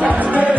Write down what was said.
that